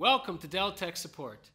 Welcome to Dell Tech Support.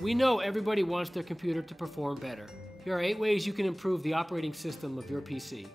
We know everybody wants their computer to perform better. Here are 8 ways you can improve the operating system of your PC.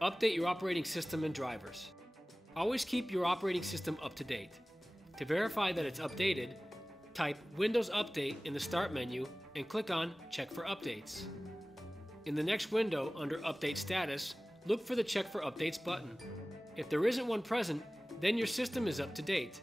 Update your operating system and drivers. Always keep your operating system up to date. To verify that it's updated, type Windows Update in the Start menu and click on Check for Updates. In the next window under Update Status, look for the Check for Updates button. If there isn't one present, then your system is up to date.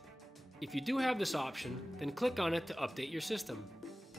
If you do have this option, then click on it to update your system.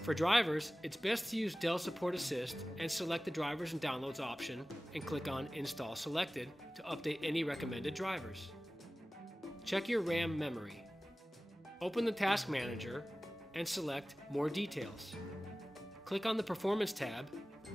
For drivers, it's best to use Dell Support Assist and select the Drivers and Downloads option and click on Install Selected to update any recommended drivers. Check your RAM memory. Open the Task Manager and select More Details. Click on the Performance tab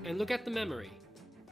and look at the memory.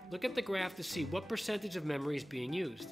Look at the graph to see what percentage of memory is being used.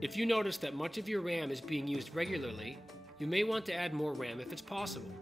If you notice that much of your RAM is being used regularly, you may want to add more RAM if it's possible.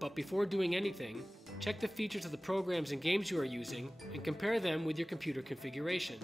But before doing anything, check the features of the programs and games you are using and compare them with your computer configuration.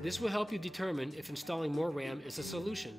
This will help you determine if installing more RAM is a solution.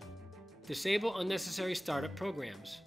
Disable unnecessary startup programs.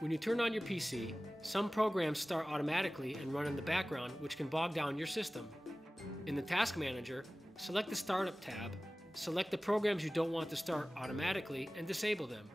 When you turn on your PC, some programs start automatically and run in the background which can bog down your system. In the Task Manager, select the Startup tab, select the programs you don't want to start automatically and disable them.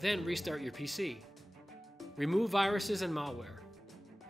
Then restart your PC. Remove viruses and malware.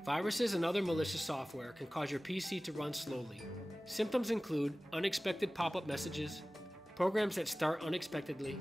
Viruses and other malicious software can cause your PC to run slowly. Symptoms include unexpected pop-up messages, programs that start unexpectedly,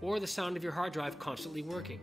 or the sound of your hard drive constantly working.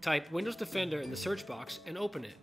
Type Windows Defender in the search box and open it.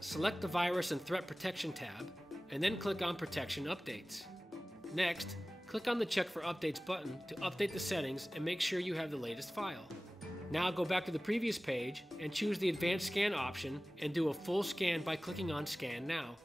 Select the Virus and Threat Protection tab, and then click on Protection Updates. Next, Click on the Check for Updates button to update the settings and make sure you have the latest file. Now go back to the previous page and choose the Advanced Scan option and do a full scan by clicking on Scan Now.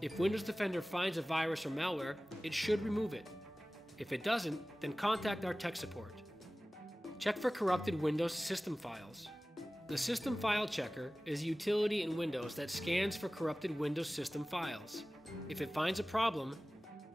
If Windows Defender finds a virus or malware, it should remove it. If it doesn't, then contact our tech support. Check for corrupted Windows system files. The System File Checker is a utility in Windows that scans for corrupted Windows system files. If it finds a problem,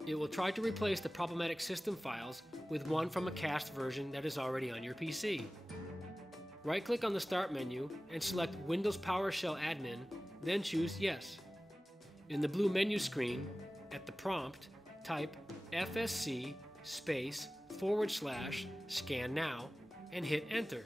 it will try to replace the problematic system files with one from a cached version that is already on your PC. Right-click on the Start menu and select Windows PowerShell Admin, then choose Yes. In the blue menu screen, at the prompt, type SFC space forward slash scan now and hit enter.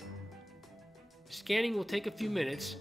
Scanning will take a few minutes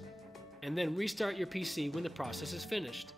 and then restart your PC when the process is finished.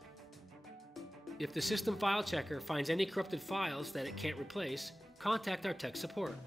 If the system file checker finds any corrupted files that it can't replace, contact our tech support.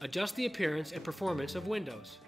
Adjust the appearance and performance of Windows.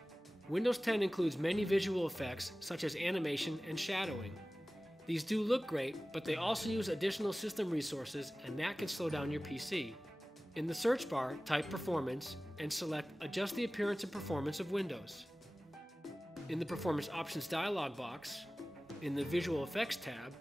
Windows 10 includes many visual effects such as animation and shadowing. These do look great, but they also use additional system resources and that can slow down your PC. In the search bar, type Performance and select Adjust the appearance and performance of Windows. In the Performance Options dialog box, in the Visual Effects tab,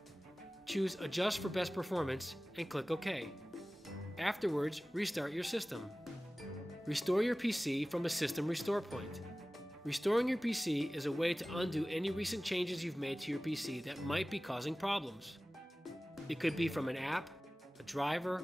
choose Adjust for Best Performance and click OK. Afterwards, restart your system. Restore your PC from a system restore point. Restoring your PC is a way to undo any recent changes you've made to your PC that might be causing problems. It could be from an app, a driver,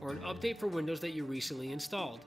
or an update for Windows that you recently installed.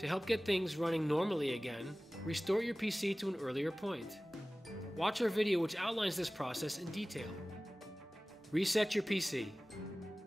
To help get things running normally again, restore your PC to an earlier point. Watch our video which outlines this process in detail. Reset your PC.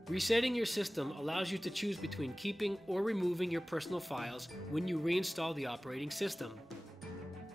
Resetting your system allows you to choose between keeping or removing your personal files when you reinstall the operating system.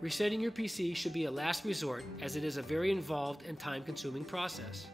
Resetting your PC should be a last resort as it is a very involved and time-consuming process.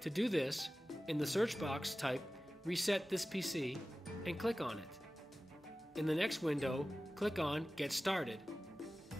To do this, in the search box type Reset this PC and click on it. In the next window, click on Get Started.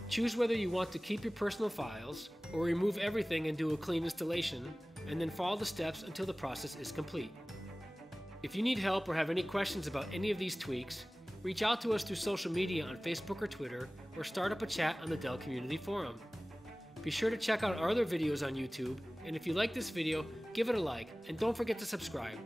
Choose whether you want to keep your personal files or remove everything and do a clean installation and then follow the steps until the process is complete. If you need help or have any questions about any of these tweaks, reach out to us through social media on Facebook or Twitter, or start up a chat on the Dell Community Forum. Be sure to check out our other videos on YouTube, and if you like this video, give it a like, and don't forget to subscribe.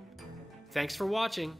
Thanks for watching!